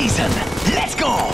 season. Let's go!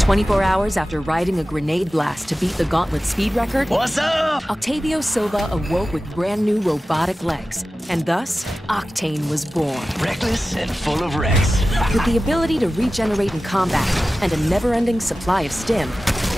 24 hours after riding a grenade blast to beat the Gauntlet speed record, What's up? Octavio Silva awoke with brand new robotic legs, and thus, Octane was born. Reckless and full of wrecks. With the ability to regenerate in combat and a never-ending supply of stim,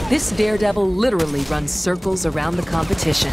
this daredevil literally runs circles around the competition.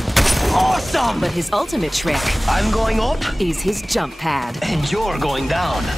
Awesome! But his ultimate trick I'm going up, is his jump pad. and you're going down.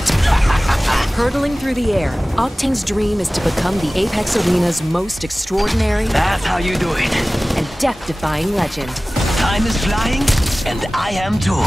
Hurtling through the air, Octane's dream is to become the Apex Arena's most extraordinary That's how you do it. and death-defying legend. Time is flying, and I am too.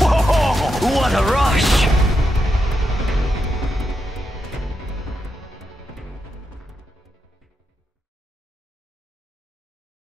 Whoa, what a rush!